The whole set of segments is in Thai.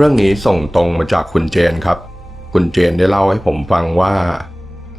เรื่องนี้ส่งตรงมาจากคุณเจนครับ คุณเจนได้เล่าให้ผมฟังว่า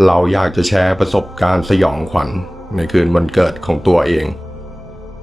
เราอยากจะแชร์ประสบการณ์สยองขวัญในคืนวันเกิดของตัวเอง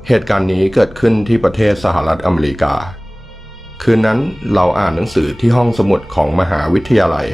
เหตุการณ์นี้เกิดขึ้นที่ประเทศสหรัฐอเมริกา คืนนั้นเราอ่านหนังสือที่ห้องสมุดของมหาวิทยาลัย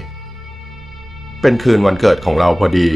เป็นคืนวันเกิดของเราพอดี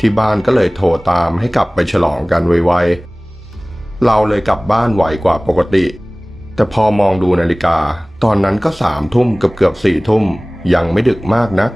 ที่บ้านก็เลยโทรตามให้กลับไปฉลองกันไวๆเราเลยกลับบ้านไหวกว่าปกติ แต่พอมองดูนาฬิกา ตอนนั้นก็สามทุ่มเกือบเกือบสี่ทุ่ม ยังไม่ดึกมากนัก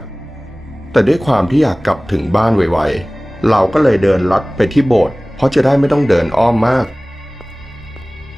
แต่ด้วยความที่อยากกลับถึงบ้านไวๆ เราก็เลยเดินลัดไปที่โบสถ์เพราะจะได้ไม่ต้องเดินอ้อมมาก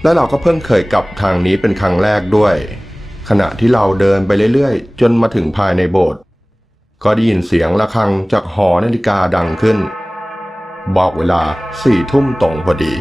และเราก็เพิ่งเคยกลับทางนี้เป็นครั้งแรกด้วย ขณะที่เราเดินไปเรื่อยๆ จนมาถึงภายในโบสถ์ก็ได้ยินเสียงะระฆังจากหอนาฬิกาดังขึ้น บอกเวลาสี่ทุ่มตรงพอดี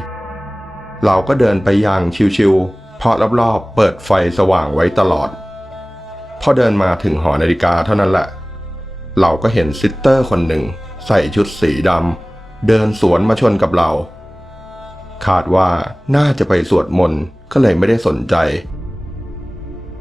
เราก็เดินไปอย่างชิวๆ เพราะรอบๆเปิดไฟสว่างไว้ตลอด พอเดินมาถึงหอนาฬิกาเท่านั้นแหละ เราก็เห็นซิสเตอร์คนหนึ่ง ใส่ชุดสีดำเดินสวนมาชนกับเรา คาดว่าน่าจะไปสวดมนต์ก็เลยไม่ได้สนใจ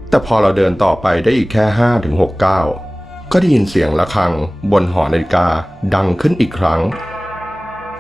แต่พอเราเดินต่อไปได้อีกแค่ห้าถึงหกก้าวก็ได้ยินเสียงะระฆังบนหอนาฬิกาดังขึ้นอีกครั้ง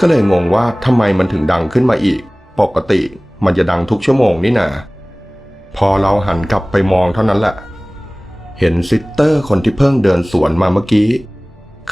ก็เลยงงว่าทำไมมันถึงดังขึ้นมาอีก ปกติ มันจะดังทุกชั่วโมงนี่นาพอเราหันกลับไปมองเท่านั้นแหละ เห็นซิสเตอร์คนที่เพิ่งเดินสวนมาเมื่อกี้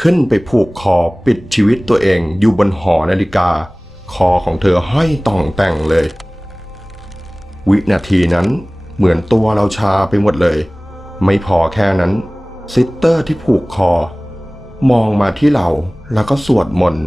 ขึ้นไปผูกคอปิดชีวิตตัวเองอยู่บนหอนาฬิกา คอของเธอห้อยต่องแต่งเลย วินาทีนั้นเหมือนตัวเราชาไปหมดเลย ไม่พอแค่นั้น ซิสเตอร์ที่ผูกคอ มองมาที่เราแล้วก็สวดมนต์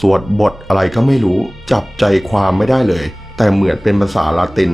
สวดบทอะไรก็ไม่รู้จับใจความไม่ได้เลย แต่เหมือนเป็นภาษาลาติน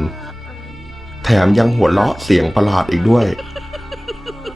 แถมยังหัวเราะเสียงประหลาดอีกด้วย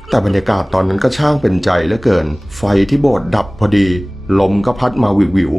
แต่บรรยากาศตอนนั้นก็ช่างเป็นใจเหลือเกิน ไฟที่โบสถ์ดับพอดี ลมก็พัดมาวิววิว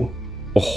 โอ้โห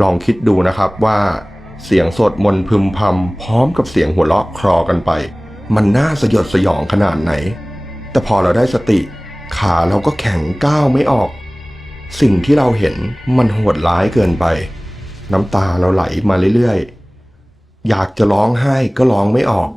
ลองคิดดูนะครับว่าเสียงสดมนพึมพำพร้อมกับเสียงหัวเราะคลอกันไป มันน่าสยดสยองขนาดไหน แต่พอเราได้สติ ขาเราก็แข็งก้าวไม่ออก สิ่งที่เราเห็นมันโหดร้ายเกินไป น้ำตาเราไหลมาเรื่อยๆ อยากจะร้องไห้ก็ร้องไม่ออก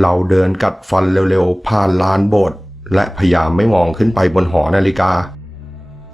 เราเดินกัดฟันเร็วๆ ผ่านลานโบสถ์และพยายามไม่มองขึ้นไปบนหอนาฬิกา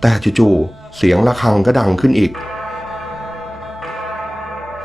แต่จู่ๆเสียงะระฆังก็ดังขึ้นอีก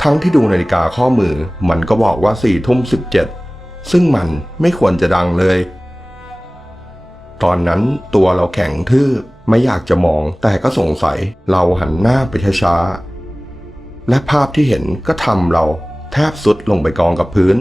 ทั้งที่ดูนาฬิกาข้อมือมันก็บอกว่าสี่ทุ่มสิบเจ็ดซึ่งมันไม่ควรจะดังเลย ตอนนั้นตัวเราแข็งทื่อไม่อยากจะมองแต่ก็สงสัยเราหันหน้าไปช้าๆ และภาพที่เห็นก็ทำเราแทบสุดลงไปกองกับพื้น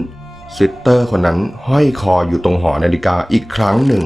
ซิสเตอร์คนนั้นห้อยคออยู่ตรงหอนาฬิกาอีกครั้งหนึ่ง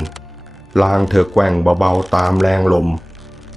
ลางเธอแกว่งเบาๆตามแรงลม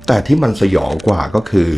แต่ที่มันสยองกว่าก็คือ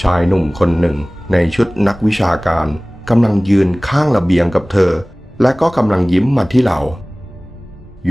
ชายหนุ่มคนหนึ่งในชุดนักวิชาการกำลังยืนข้างระเบียงกับเธอ และก็กำลังยิ้มมาที่เรา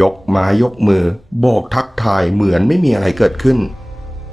ยกไม้ยกมือ โบกทักทายเหมือนไม่มีอะไรเกิดขึ้น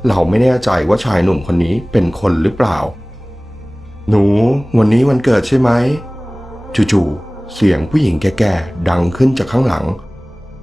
เราไม่แน่ใจว่าชายหนุ่มคนนี้เป็นคนหรือเปล่า หนูวันนี้วันเกิดใช่ไหมจู่ๆเสียงผู้หญิงแก่ๆดังขึ้นจากข้างหลัง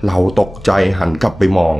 เราตกใจหันกลับไปมอง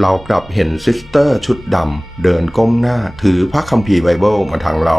เรากลับเห็นซิสเตอร์ชุดดำเดินก้มหน้าถือพระคัมภีร์ไบเบิลมาทางเรา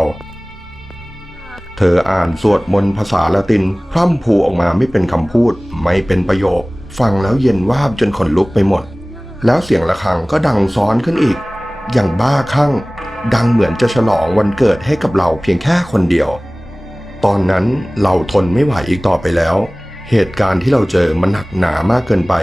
เธออ่านสวดมนต์ภาษาละติน พร่ำพูออกมาไม่เป็นคำพูด ไม่เป็นประโยค ฟังแล้วเย็นวาบจนขนลุกไปหมด แล้วเสียงะระฆังก็ดังซ้อนขึ้นอีก อย่างบ้าคลั่ง ดังเหมือนจะฉลองวันเกิดให้กับเราเพียงแค่คนเดียว ตอนนั้นเราทนไม่ไหวอีกต่อไปแล้ว เหตุการณ์ที่เราเจอมันหนักหนามากเกินไป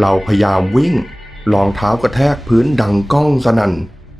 เราพยายามวิ่งรองเท้ากระแทกพื้นดังก้องสนัน่น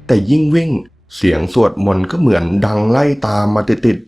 แต่ยิ่งวิ่งเสียงสวดมนต์ก็เหมือนดังไล่ตามมาติด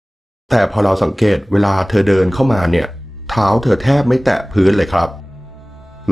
ๆ แต่พอเราสังเกตเวลาเธอเดินเข้ามาเนี่ย เท้าเธอแทบไม่แตะพื้นเลยครับ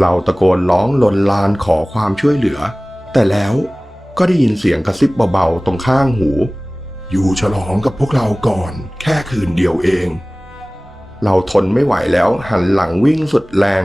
เราตะโกนร้องลนลานขอความช่วยเหลือ แต่แล้ว ก็ได้ยินเสียงกระซิบเบาๆตรงข้างหู อยู่ฉลองกับพวกเราก่อน แค่คืนเดียวเอง เราทนไม่ไหวแล้วหันหลังวิ่งสุดแรง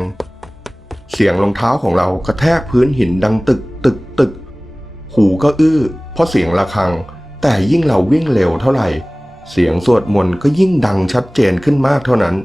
เสียงรองเท้าของเรากระแทกพื้นหินดังตึกตึกตึก หูก็อื้อ เพราะเสียงะระฆัง แต่ยิ่งเราวิ่งเร็วเท่าไหร่ เสียงสวดมนต์ก็ยิ่งดังชัดเจนขึ้นมากเท่านั้น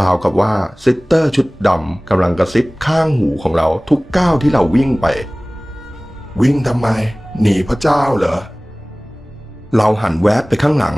ราวกับว่าซิสเตอร์ชุดดำกำลังกระซิบข้างหูของเราทุกก้าวที่เราวิ่งไป วิ่งทำไม หนีพระเจ้าเหรอ เราหันแวบไปข้างหลัง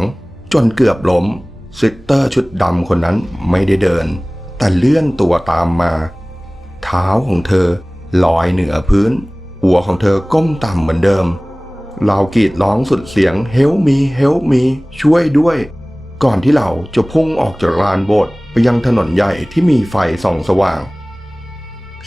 จนเกือบล้มซิสเตอร์ชุดดำคนนั้นไม่ได้เดิน แต่เลื่อนตัวตามมา เท้าของเธอลอยเหนือพื้น หัวของเธอก้มต่ำเหมือนเดิม เรากรีดร้องสุดเสียงเฮลมีเฮลมีช่วยด้วย ก่อนที่เราจะพุ่งออกจากลานโบสถ์ไปยังถนนใหญ่ที่มีไฟส่องสว่าง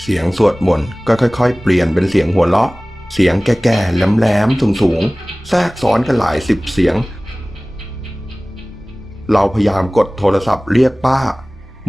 เสียงสวดมนต์ก็ค่อย ๆ เปลี่ยนเป็นเสียงหัวเราะ เสียงแก่ๆแหลมๆสูงๆแทรกซ้อนกันหลายสิบเสียง เราพยายามกดโทรศัพท์เรียกป้า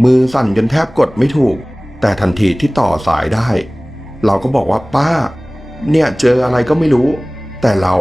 มือสั่นจนแทบกดไม่ถูก แต่ทันทีที่ต่อสายได้ เราก็บอกว่าป้า เนี่ยเจออะไรก็ไม่รู้ แต่เรา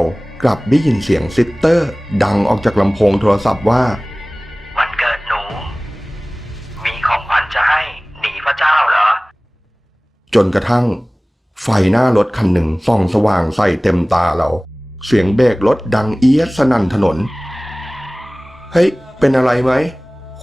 กลับได้ยินเสียงซิสเตอร์ ดังออกจากลำโพงโทรศัพท์ว่าวันเกิดหนู มีของขวัญจะให้หนีพระเจ้าเหรอจนกระทั่ง ไฟหน้ารถคันหนึ่งส่องสว่างใส่เต็มตาเรา เสียงเบรกรถดังเอียดสนั่นถนน เฮ้ย เป็นอะไรไหม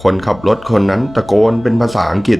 คนขับรถคนนั้นตะโกนเป็นภาษาอังกฤษ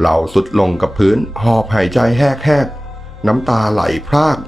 เราสุดลงกับพื้นหอบหายใจแหกๆ น้ำตาไหลพราก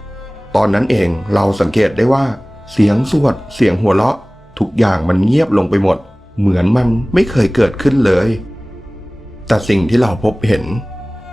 ตอนนั้นเองเราสังเกตได้ว่า เสียงสวด เสียงหัวเราะ ทุกอย่างมันเงียบลงไปหมด เหมือนมันไม่เคยเกิดขึ้นเลย แต่สิ่งที่เราพบเห็น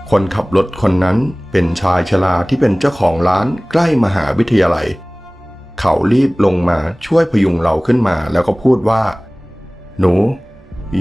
คนขับรถคนนั้นเป็นชายชราที่เป็นเจ้าของร้านใกล้มหาวิทยาลัย เขารีบลงมาช่วยพยุงเราขึ้นมาแล้วก็พูดว่า หนู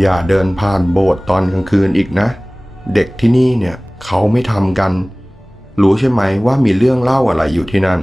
อย่าเดินผ่านโบสถ์ตอนกลางคืนอีกนะ เด็กที่นี่เนี่ยเขาไม่ทำกัน รู้ใช่ไหมว่ามีเรื่องเล่าอะไรอยู่ที่นั่น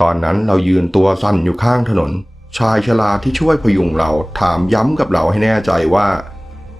ตอนนั้นเรายืนตัวสั่นอยู่ข้างถนน ชายชราที่ช่วยพยุงเราถามย้ำกับเราให้แน่ใจว่า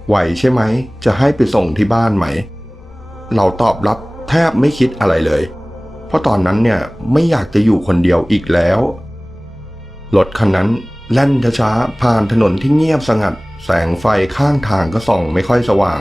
ไหวใช่ไหม จะให้ไปส่งที่บ้านไหม เราตอบรับแทบไม่คิดอะไรเลย เพราะตอนนั้นเนี่ยไม่อยากจะอยู่คนเดียวอีกแล้ว รถคันนั้นแล่นช้าๆผ่านถนนที่เงียบสงัด แสงไฟข้างทางก็ส่องไม่ค่อยสว่าง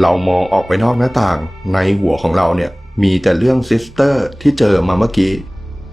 เรามองออกไปนอกหน้าต่างในหัวของเราเนี่ยมีแต่เรื่องซิสเตอร์ที่เจอมาเมื่อกี้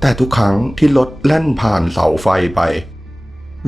แต่ทุกครั้งที่รถแล่นผ่านเสาไฟไป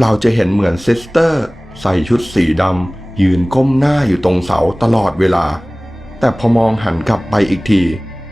เราจะเห็นเหมือนซิสเตอร์ใส่ชุดสีดำยืนก้มหน้าอยู่ตรงเสาตลอดเวลา แต่พอมองหันกลับไปอีกที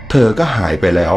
เธอก็หายไปแล้ว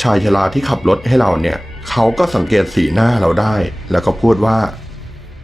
ชายชราที่ขับรถให้เราเนี่ย เขาก็สังเกตสีหน้าเราได้ แล้วก็พูดว่า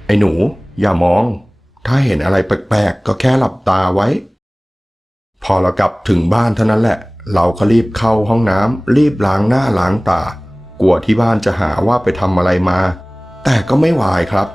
ไอ้หนู อย่ามอง ถ้าเห็นอะไรแปลกๆ ก็แค่หลับตาไว้ พอเรากลับถึงบ้านเท่านั้นแหละ เราก็รีบเข้าห้องน้ำรีบล้างหน้าล้างตา กลัวที่บ้านจะหาว่าไปทำอะไรมา แต่ก็ไม่วายครับ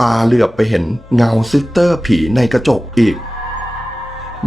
ตาเหลือบไปเห็นเงาซิสเตอร์ผีในกระจกอีก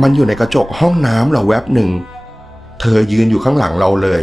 มันอยู่ในกระจกห้องน้ำเราแวบหนึ่ง เธอยืนอยู่ข้างหลังเราเลย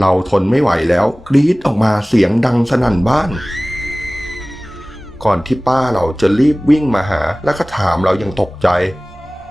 เราทนไม่ไหวแล้วกรีดออกมาเสียงดังสนั่นบ้าน ก่อนที่ป้าเราจะรีบวิ่งมาหาแล้วก็ถามเรายังตกใจ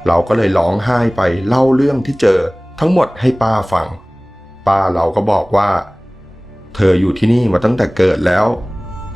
เราก็เลยร้องไห้ไปเล่าเรื่องที่เจอทั้งหมดให้ป้าฟัง ป้าเราก็บอกว่า เธออยู่ที่นี่มาตั้งแต่เกิดแล้ว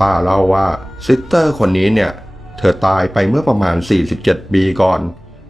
ป้าเล่าว่าซิสเตอร์คนนี้เนี่ย เธอตายไปเมื่อประมาณ 47 ปีก่อน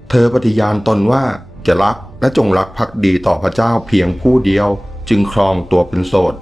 เธอปฏิญาณตนว่าจะรักและจงรักภักดีต่อพระเจ้าเพียงผู้เดียวจึงครองตัวเป็นโสด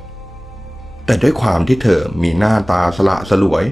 แต่ด้วยความที่เธอมีหน้าตาสละสลวย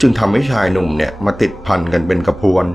จึงทำให้ชายหนุ่มเนี่ยมาติดพันกันเป็นกระพวน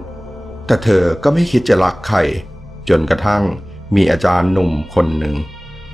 แต่เธอก็ไม่คิดจะรักใครจนกระทั่งมีอาจารย์หนุ่มคนหนึ่ง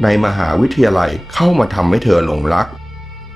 ในมหาวิทยาลัยเข้ามาทำให้เธอหลงรัก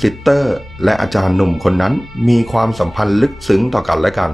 ซิสเตอร์ และอาจารย์หนุ่มคนนั้นมีความสัมพันธ์ลึกซึ้งต่อกันและกัน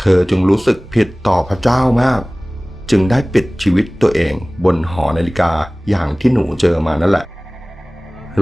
เธอจึงรู้สึกผิดต่อพระเจ้ามาก จึงได้ปิดชีวิตตัวเองบนหอนาฬิกาอย่างที่หนูเจอมานั่นแหละ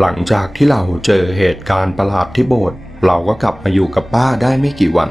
หลังจากที่เราเจอเหตุการณ์ประหลาดที่โบสถ์เราก็กลับมาอยู่กับป้าได้ไม่กี่วัน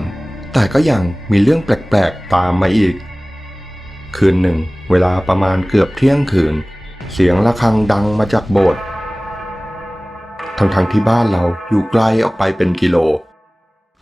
แต่ก็ยังมีเรื่องแปลกๆตามมาอีก คืนหนึ่ง เวลาประมาณเกือบเที่ยงคืน เสียงะระฆังดังมาจากโบสถ์ทั้งๆที่บ้านเราอยู่ไกลออกไปเป็นกิโล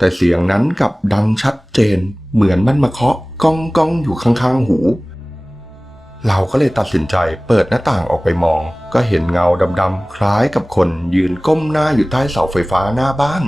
แต่เสียงนั้นกับดังชัดเจน เหมือนมันมาเคาะก้องก้องอยู่ข้างๆหู เราก็เลยตัดสินใจเปิดหน้าต่างออกไปมอง ก็เห็นเงาดำๆคล้ายกับคนยืนก้มหน้าอยู่ใต้เสาไฟฟ้าหน้าบ้าน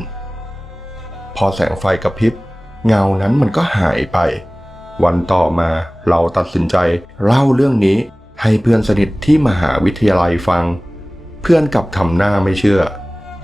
พอแสงไฟกระพริบ เงานั้นมันก็หายไป วันต่อมาเราตัดสินใจเล่าเรื่องนี้ให้เพื่อนสนิทที่มหาวิทยาลัยฟัง เพื่อนกลับทำหน้าไม่เชื่อ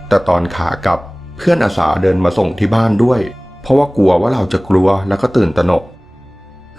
แต่ตอนขากลับ เพื่อนอาสาเดินมาส่งที่บ้านด้วย เพราะว่ากลัวว่าเราจะกลัวแล้วก็ตื่นตระหนก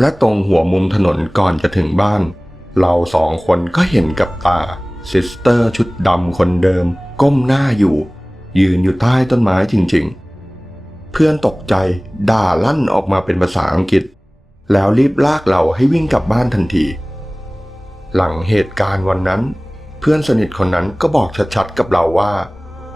และตรงหัวมุมถนนก่อนจะถึงบ้าน เราสองคนก็เห็นกับตาซิสเตอร์ชุดดำคนเดิม ก้มหน้าอยู่ ยืนอยู่ใต้ต้นไม้จริงๆ เพื่อนตกใจด่าลั่นออกมาเป็นภาษาอังกฤษ แล้วรีบลากเราให้วิ่งกลับบ้านทันที หลังเหตุการณ์วันนั้น เพื่อนสนิทคนนั้นก็บอกชัดๆกับเราว่า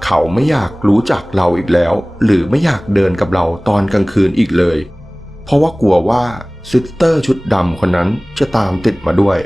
เขาไม่อยากรู้จักเราอีกแล้ว หรือไม่อยากเดินกับเราตอนกลางคืนอีกเลย เพราะว่ากลัวว่าซิสเตอร์ชุดดำคนนั้นจะตามติดมาด้วย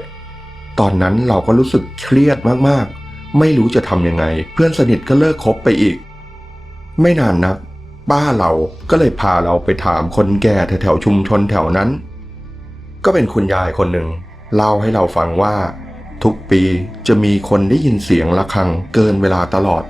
ตอนนั้นเราก็รู้สึกเครียดมากๆ ไม่รู้จะทำยังไง เพื่อนสนิทก็เลิกคบไปอีก ไม่นานนัก ป้าเราก็เลยพาเราไปถามคนแก่แถวๆชุมชนแถวนั้น ก็เป็นคุณยายคนหนึ่งเล่าให้เราฟังว่า ทุกปีจะมีคนได้ยินเสียงะระฆังเกินเวลาตลอด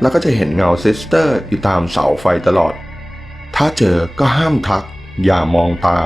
แล้วก็จะเห็นเงาซิสเตอร์อยู่ตามเสาไฟตลอด ถ้าเจอก็ห้ามทัก อย่ามองตา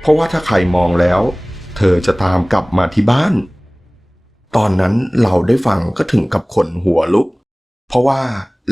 เพราะว่าถ้าใครมองแล้ว เธอจะตามกลับมาที่บ้าน ตอนนั้นเราได้ฟังก็ถึงกับขนหัวลุก เพราะว่า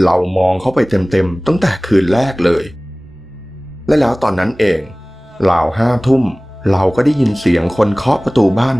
เรามองเข้าไปเต็มๆตั้งแต่คืนแรกเลย และแล้วตอนนั้นเองราวห้าทุ่ม เราก็ได้ยินเสียงคนเคาะประตูบ้าน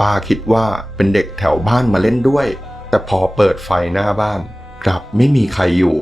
ป้าคิดว่าเป็นเด็กแถวบ้านมาเล่นด้วย แต่พอเปิดไฟหน้าบ้าน กลับไม่มีใครอยู่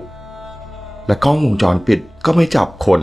และกล้องวงจรปิดก็ไม่จับคน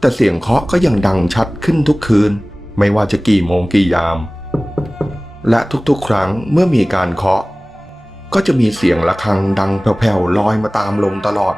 แต่เสียงเคาะก็ยังดังชัดขึ้นทุกคืน ไม่ว่าจะกี่โมงกี่ยาม และทุกๆ ครั้งเมื่อมีการเคาะ ก็จะมีเสียงะระฆังดังแผ่วๆลอยมาตามลมตลอด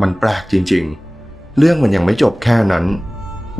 มันแปลกจริงๆ เรื่องมันยังไม่จบแค่นั้น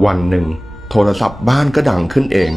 วันหนึ่ง โทรศัพท์บ้านก็ดังขึ้นเอง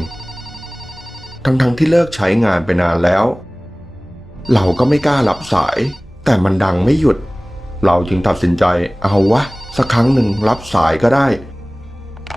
ทั้งๆที่เลิกใช้งานไปนานแล้ว เราก็ไม่กล้ารับสาย แต่มันดังไม่หยุด เราจึงตัดสินใจเอาวะ สักครั้งหนึ่งรับสายก็ได้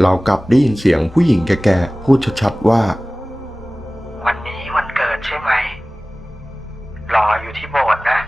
เรากลับได้ยินเสียงผู้หญิงแก่ๆพูดชัดๆว่า วันนี้วันเกิดใช่ไหมรออยู่ที่โบสถ์นะ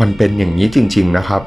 มันเป็นอย่างนี้จริงๆนะครับ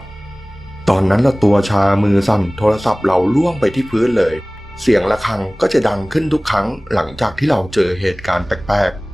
ตอนนั้นเราตัวชามือสั่นโทรศัพท์เราล่วงไปที่พื้นเลย เสียงะระฆังก็จะดังขึ้นทุกครั้งหลังจากที่เราเจอเหตุการณ์แปลกๆ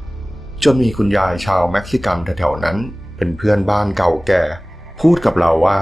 จนมีคุณยายชาวเม็กซิกันแถวๆนั้น เป็นเพื่อนบ้านเก่าแก่ พูดกับเราว่า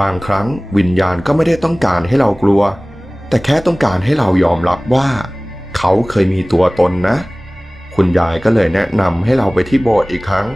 บางครั้งวิญญาณก็ไม่ได้ต้องการให้เรากลัว แต่แค่ต้องการให้เรายอมรับว่า เขาเคยมีตัวตนนะ คุณยายก็เลยแนะนำให้เราไปที่โบสถ์อีกครั้ง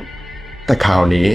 แต่คราวนี้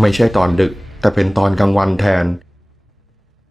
ไม่ใช่ตอนดึก แต่เป็นตอนกลางวันแทน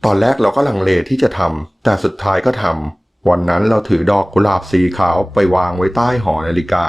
ตอนแรกเราก็ลังเลที่จะทำแต่สุดท้ายก็ทำวันนั้นเราถือดอกกุหลาบสีขาวไปวางไว้ใต้หอนาฬิกา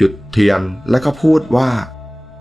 จุดเทียนและก็พูดว่า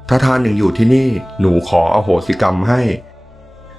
ถ้าท่านยังอยู่ที่นี่หนูขออโหสิกรรมให้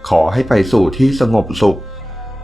ขอให้ไปสู่ที่สงบสุข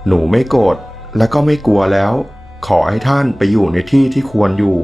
หนูไม่โกรธและก็ไม่กลัวแล้ว ขอให้ท่านไปอยู่ในที่ที่ควรอยู่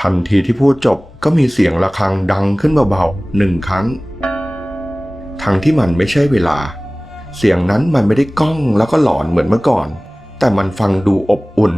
ทันทีที่พูดจบก็มีเสียงะระฆังดังขึ้นเบาๆหนึ่งครั้ง ทั้งที่มันไม่ใช่เวลา เสียงนั้นมันไม่ได้ก้องแล้วก็หลอนเหมือนเมื่อก่อน แต่มันฟังดูอบอุ่น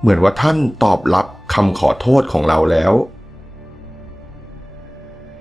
เหมือนว่าท่านตอบรับคำขอโทษของเราแล้ว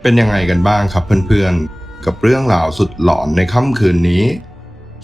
เป็นยังไงกันบ้างครับเพื่อนๆ กับเรื่องราวสุดหลอนในค่ำคืนนี้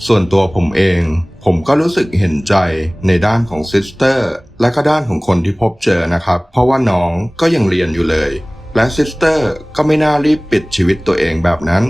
ส่วนตัวผมเอง ผมก็รู้สึกเห็นใจในด้านของซิสเตอร์และก็ด้านของคนที่พบเจอนะครับ เพราะว่าน้องก็ยังเรียนอยู่เลย และซิสเตอร์ก็ไม่น่ารีบปิดชีวิตตัวเองแบบนั้น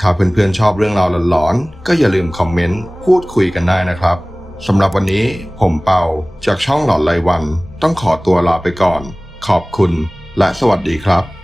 ถ้าเพื่อนๆชอบเรื่องราวหลอนๆก็อย่าลืมคอมเมนต์พูดคุยกันได้นะครับสำหรับวันนี้ผมเปาจากช่องหลอนรายวัน ต้องขอตัวลาไปก่อน ขอบคุณและสวัสดีครับ